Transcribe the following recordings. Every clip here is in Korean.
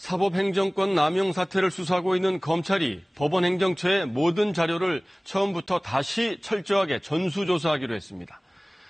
사법행정권 남용 사태를 수사하고 있는 검찰이 법원 행정처의 모든 자료를 처음부터 다시 철저하게 전수조사하기로 했습니다.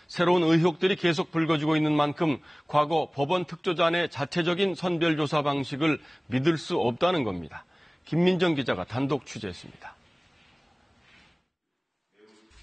새로운 의혹들이 계속 불거지고 있는 만큼 과거 법원 특조단의 자체적인 선별조사 방식을 믿을 수 없다는 겁니다. 김민정 기자가 단독 취재했습니다.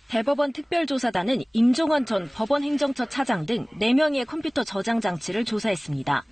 대법원 특별조사단은 임종원 전 법원 행정처 차장 등 4명의 컴퓨터 저장 장치를 조사했습니다.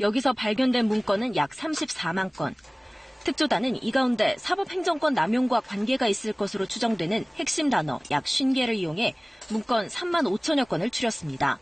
여기서 발견된 문건은 약 34만 건. 특조단은 이 가운데 사법행정권 남용과 관계가 있을 것으로 추정되는 핵심 단어 약 50개를 이용해 문건 3만 5천여 건을 추렸습니다.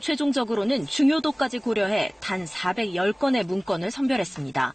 최종적으로는 중요도까지 고려해 단 410건의 문건을 선별했습니다.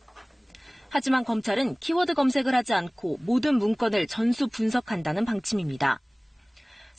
하지만 검찰은 키워드 검색을 하지 않고 모든 문건을 전수 분석한다는 방침입니다.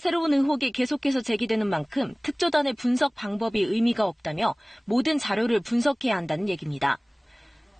새로운 의혹이 계속해서 제기되는 만큼 특조단의 분석 방법이 의미가 없다며 모든 자료를 분석해야 한다는 얘기입니다.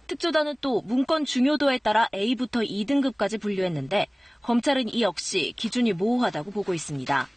특조단은 또 문건 중요도에 따라 A부터 2등급까지 분류했는데 검찰은 이 역시 기준이 모호하다고 보고 있습니다.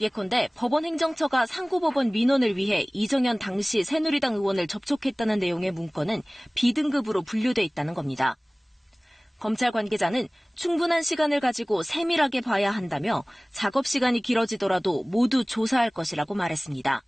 예컨대 법원 행정처가 상고법원 민원을 위해 이정현 당시 새누리당 의원을 접촉했다는 내용의 문건은 B등급으로 분류돼 있다는 겁니다. 검찰 관계자는 충분한 시간을 가지고 세밀하게 봐야 한다며 작업 시간이 길어지더라도 모두 조사할 것이라고 말했습니다.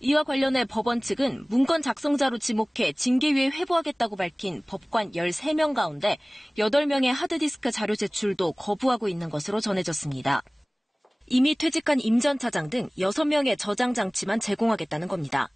이와 관련해 법원 측은 문건 작성자로 지목해 징계위에 회부하겠다고 밝힌 법관 13명 가운데 8명의 하드디스크 자료 제출도 거부하고 있는 것으로 전해졌습니다. 이미 퇴직한 임 전 차장 등 6명의 저장 장치만 제공하겠다는 겁니다.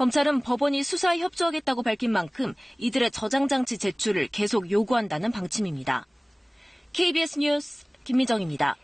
검찰은 법원이 수사에 협조하겠다고 밝힌 만큼 이들의 저장장치 제출을 계속 요구한다는 방침입니다. KBS 뉴스 김미정입니다.